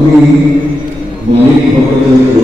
আমি মানিক ভট্টাচার্য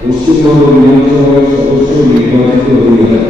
পশ্চিমবঙ্গ বিধানসভার সদস্য নির্বাচিত হইয়া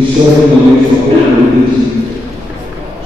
ঈশ্বরের নামে শপথ করিতেছি।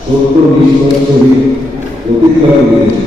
সত্য নিষ্ঠার সহিত প্রতিজ্ঞা করিতেছি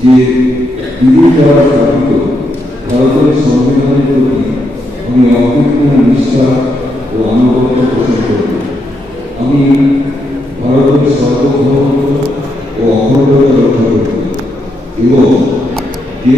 যে দিদি দ্বারা স্থাপিত ভারতের সংবিধানের প্রতি আমি অকৃত্রিম নিষ্ঠা ও আনুগত্য পোষণ করব আমি ভারতের সার্বভৌমত্ব ও অখণ্ডতা রক্ষা করব এবং যে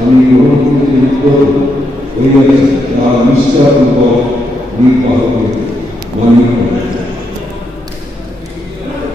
আমি গ্রহণ করতে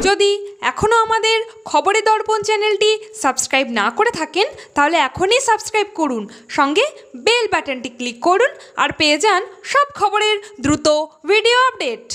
যদি এখনও আমাদের খবরের দর্পণ চ্যানেলটি সাবস্ক্রাইব না করে থাকেন, তাহলে এখনই সাবস্ক্রাইব করুন। সঙ্গে বেল বাটনটি ক্লিক করুন আর পেয়ে যান সব খবরের দ্রুত ভিডিও আপডেট।